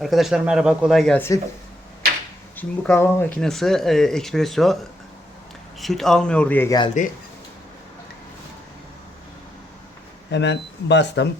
Arkadaşlar merhaba kolay gelsin. Şimdi bu kahve makinesi e, espresso süt almıyor diye geldi. Hemen bastım.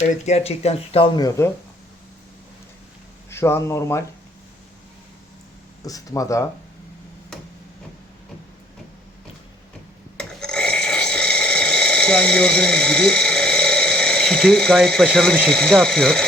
Evet gerçekten süt almıyordu. Şu an normal ısıtmada. Şu an gördüğünüz gibi sütü gayet başarılı bir şekilde atıyor.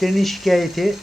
Müşterinin şikayeti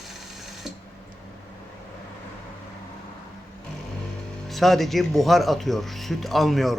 sadece buhar atıyor, süt almıyor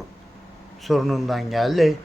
sorunundan geldi.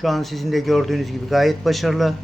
Şu an sizin de gördüğünüz gibi gayet başarılı.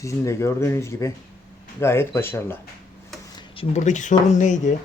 Sizin de gördüğünüz gibi gayet başarılı. Şimdi buradaki sorun neydi?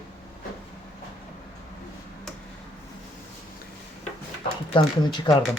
Süt tankını çıkardım.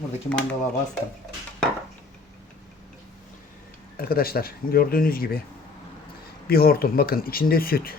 Buradaki mandala bastım. Arkadaşlar gördüğünüz gibi bir hortum bakın içinde süt.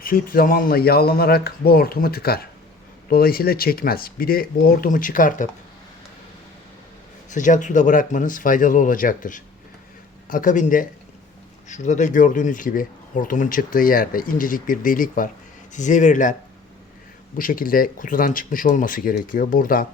Süt zamanla yağlanarak bu hortumu tıkar. Dolayısıyla çekmez. Bir de bu hortumu çıkartıp sıcak suda bırakmanız faydalı olacaktır. Akabinde şurada da gördüğünüz gibi hortumun çıktığı yerde incecik bir delik var. Size verilen bu şekilde kutudan çıkmış olması gerekiyor. Buradan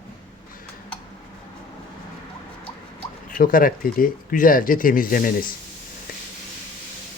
sokarak deliği güzelce temizlemeniz.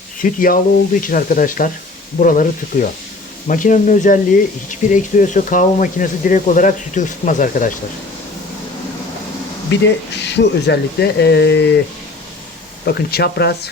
Süt yağlı olduğu için arkadaşlar buraları tıkıyor. Makinenin özelliği hiçbir espresso kahve makinesi direkt olarak sütü ısıtmaz arkadaşlar. Bir de şu özellikle eee Bakın çapraz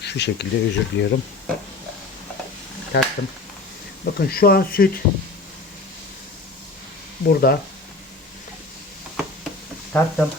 şu şekilde özür diliyorum. Taktım. Bakın şu an süt burada. Taktım.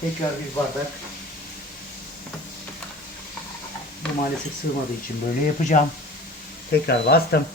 Tekrar bir bardak. Bu maalesef sığmadığı için böyle yapacağım. Tekrar bastım.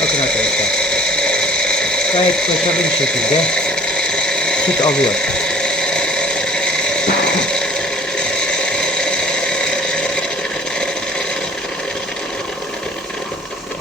Bakın arkadaşlar. Gayet başarılı bir şekilde süt alıyor.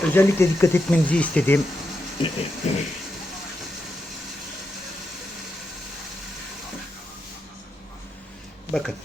Özellikle dikkat etmenizi istediğim Bakın.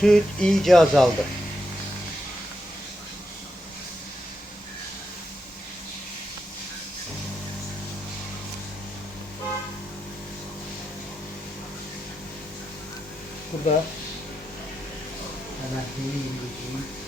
Süt iyice azaldı. Burada hemen deneyeyim bakayım.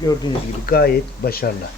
Gördüğünüz gibi gayet başarılı.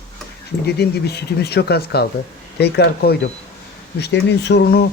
Şimdi dediğim gibi sütümüz çok az kaldı. Tekrar koydum. Müşterinin sorunu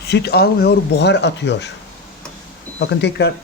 süt almıyor, buhar atıyor. Bakın tekrar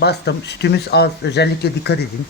bastım. Sütümüz az. Özellikle dikkat edin.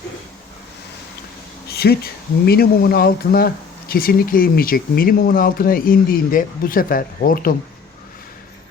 Süt minimumun altına kesinlikle inmeyecek. Minimumun altına indiğinde bu sefer hortum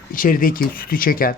içerideki sütü çeken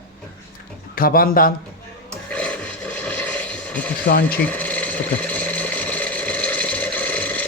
tabandan şu an çek bakın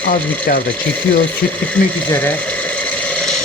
az miktarda çekiyor. Süt bitmek üzere.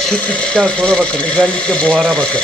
Süt bittikten sonra bakın özellikle buhara bakın.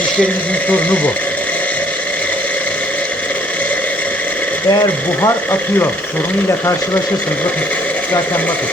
Müşterimizin sorunu bu. Eğer buhar atıyor sorunuyla karşılaşırsanız bakın zaten bakın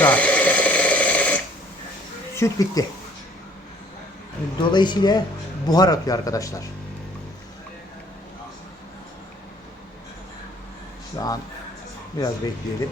saat. Süt bitti. Dolayısıyla buhar atıyor arkadaşlar. Şu an biraz bekleyelim.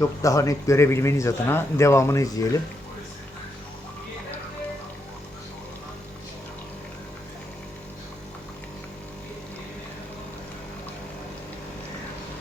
Çok daha net görebilmeniz adına devamını izleyelim.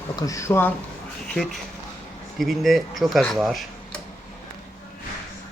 Bakın şu an süt dibinde çok az var.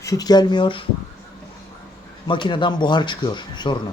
Süt gelmiyor. Makineden buhar çıkıyor sorunu.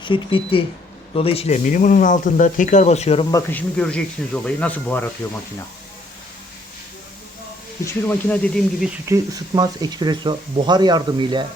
Süt bitti. Dolayısıyla minimumun altında tekrar basıyorum. Bakın şimdi göreceksiniz olayı. Nasıl buhar atıyor makine. Hiçbir makine dediğim gibi sütü ısıtmaz espresso. Buhar yardımıyla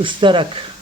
ısıtarak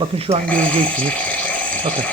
Bakın şu an göreceksiniz. Bakın.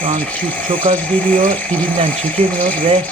Şu an süt çok az geliyor. Dibinden çekemiyor ve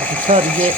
bakın sadece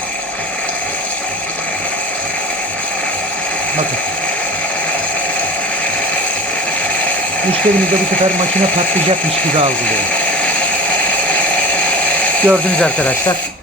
bakın Müşterimiz de bu sefer makine patlayacakmış gibi algılıyor. Gördünüz arkadaşlar.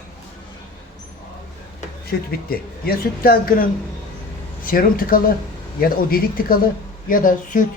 Süt bitti. Ya süt tankının serum tıkalı ya da o delik tıkalı ya da süt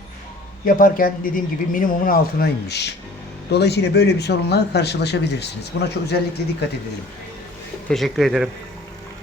yaparken dediğim gibi minimumun altına inmiş. Dolayısıyla böyle bir sorunla karşılaşabilirsiniz. Buna çok özellikle dikkat edelim. Teşekkür ederim.